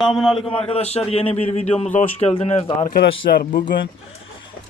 Selamünaleyküm arkadaşlar. Yeni bir videomuza hoş geldiniz. Arkadaşlar bugün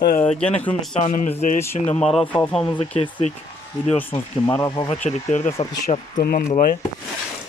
e, gene kümürsanemizdeyiz. Şimdi maral falfamızı kestik. Biliyorsunuz ki maral falfa çelikleri de satış yaptığımdan dolayı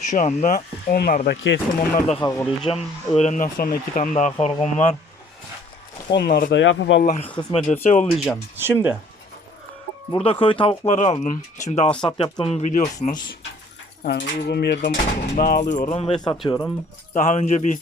şu anda onları da kestim. Onları da kargolayacağım. Öğlenden sonra iki tane daha kargom var. Onları da yapıp Allah kısmet etse yollayacağım. Şimdi burada köy tavukları aldım. Şimdi alsat yaptığımı biliyorsunuz. Yani uygun bir yerden bulduğumda alıyorum ve satıyorum. Daha önce bir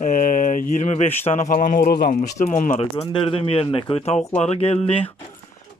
e, 25 tane falan horoz almıştım. Onları gönderdim yerine köy tavukları geldi.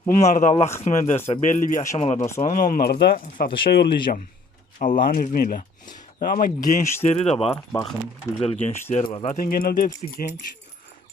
Bunları da Allah kısmet ederse belli bir aşamalardan sonra onları da satışa yollayacağım. Allah'ın izniyle. Ama gençleri de var. Bakın güzel gençler var. Zaten genelde hepsi genç.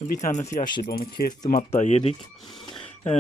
Bir tanesi yaşlıydı. Onu kestim hatta yedik. Ee,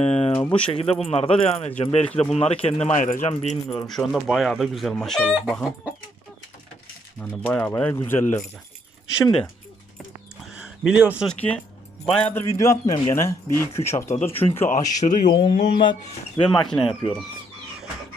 bu şekilde bunlara da devam edeceğim. Belki de bunları kendime ayıracağım. Bilmiyorum. Şu anda bayağı da güzel maşallah. Bakın. Yani bayağı bayağı güzeller de. Şimdi biliyorsunuz ki bayağıdır video atmıyorum gene. Bir iki üç haftadır. Çünkü aşırı yoğunluğum var ve makine yapıyorum.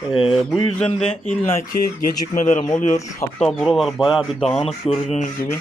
Ee, bu yüzden de illaki gecikmelerim oluyor. Hatta buralar bayağı bir dağınık gördüğünüz gibi.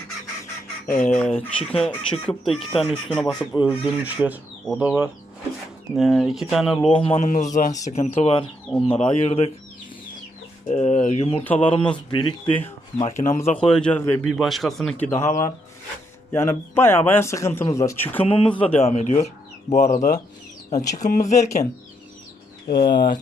Ee, çıka, çıkıp da iki tane üstüne basıp öldürmüşler. O da var. Ee, iki tane lohmanımızda sıkıntı var. Onları ayırdık. Ee, yumurtalarımız birikti. Makinamıza koyacağız ve bir başkasınınki daha var. Yani baya baya sıkıntımız var. Çıkımımız da devam ediyor bu arada. Yani çıkımımız derken e,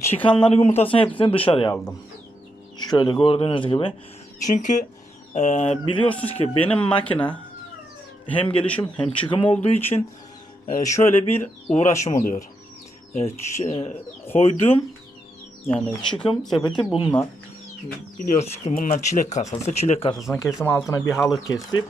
çıkanların yumurtasını hepsini dışarıya aldım. Şöyle gördüğünüz gibi. Çünkü e, biliyorsunuz ki benim makine hem gelişim hem çıkım olduğu için e, şöyle bir uğraşım oluyor. E, ç- e, koyduğum yani çıkım sepeti bunlar. Biliyorsunuz ki bunlar çilek kasası. Çilek kasasına kesim altına bir halı kesip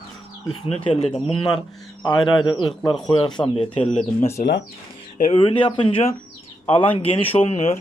üstünü telledim. Bunlar ayrı ayrı ırklar koyarsam diye telledim mesela. E, öyle yapınca alan geniş olmuyor.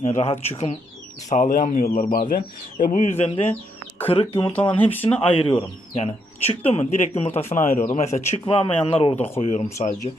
Yani rahat çıkım sağlayamıyorlar bazen. E, bu yüzden de kırık yumurtaların hepsini ayırıyorum. Yani çıktı mı direkt yumurtasını ayırıyorum. Mesela çıkmayanlar orada koyuyorum sadece.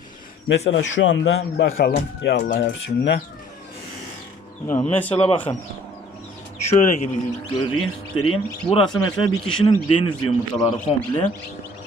Mesela şu anda bakalım. Ya Allah ya şimdi. Mesela bakın. Şöyle gibi göstereyim. Burası mesela bir kişinin deniz yumurtaları komple.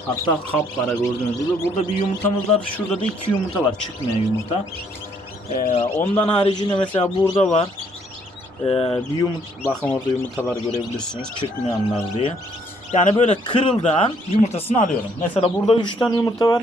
Hatta kapkara gördüğünüz gibi. Burada bir yumurtamız var. Şurada da iki yumurta var. Çıkmayan yumurta. Ee, ondan haricinde mesela burada var. Ee, bir yumurta, bakın orada yumurtalar görebilirsiniz. Çıkmayanlar diye. Yani böyle kırıldığı an yumurtasını alıyorum. Mesela burada 3 tane yumurta var.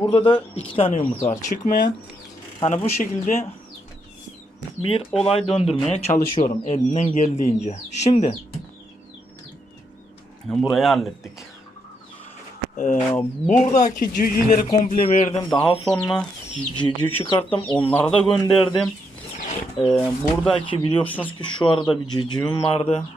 Burada da 2 tane yumurta var. Çıkmayan. Hani bu şekilde bir olay döndürmeye çalışıyorum elimden geldiğince. Şimdi burayı hallettik. Ee, buradaki civcivleri komple verdim. Daha sonra civciv çıkarttım. Onları da gönderdim. Ee, buradaki biliyorsunuz ki şu arada bir civcivim vardı.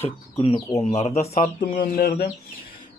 40 günlük onları da sattım gönderdim.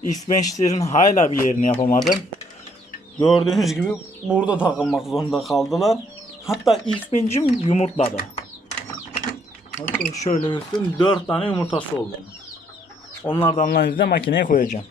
İsveçlerin hala bir yerini yapamadım. Gördüğünüz gibi burada takılmak zorunda kaldılar. Hatta ilk bencim yumurtladı. Bakın şöyle göstereyim. 4 tane yumurtası oldu. Onlardan Allah'ın makineye koyacağım.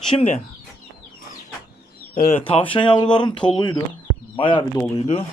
Şimdi e, tavşan yavrularım doluydu. Bayağı bir doluydu.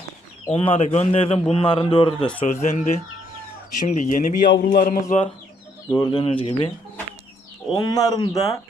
Onları gönderdim. Bunların dördü de sözlendi. Şimdi yeni bir yavrularımız var. Gördüğünüz gibi. Onların da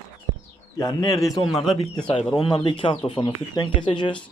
yani neredeyse onlar da bitti sayılır. Onları da 2 hafta sonra sütten keseceğiz.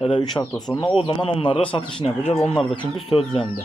Ya da 3 hafta sonra. O zaman onları da satışını yapacağız. Onlar da çünkü sözlendi.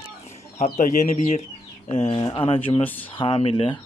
Hatta yeni bir e, anacımız hamile.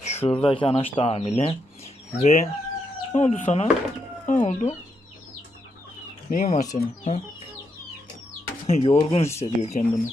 Şuradaki anaç da hamile. Ve ne oldu sana? Ne oldu? Neyin var senin? Ha? Yorgun hissediyor kendini.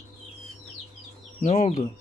Ne oldu?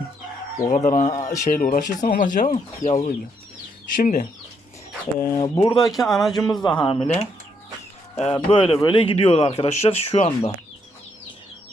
o kadar şeyle uğraşırsan olacağı mı? Yavruyla. Şimdi e, buradaki anacımız da hamile. E, böyle böyle gidiyor arkadaşlar şu anda.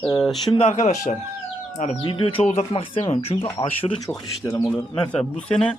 E, şimdi arkadaşlar yani videoyu çok uzatmak istemiyorum. Çünkü aşırı çok işlerim oluyor. Mesela bu sene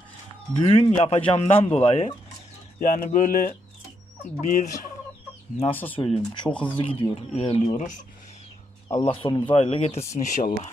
düğün yapacağımdan dolayı yani böyle bir nasıl söyleyeyim çok hızlı gidiyor ilerliyoruz. Allah sonumuzu hayırlı getirsin inşallah.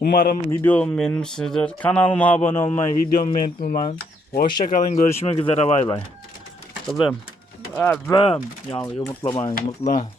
Umarım videomu beğenmişsinizdir. Kanalıma abone olmayı, videomu beğenmeyi unutmayın. Hoşçakalın. Görüşmek üzere. Bay bay. Kızım. Kızım. Ya yumurtlama yumurtla.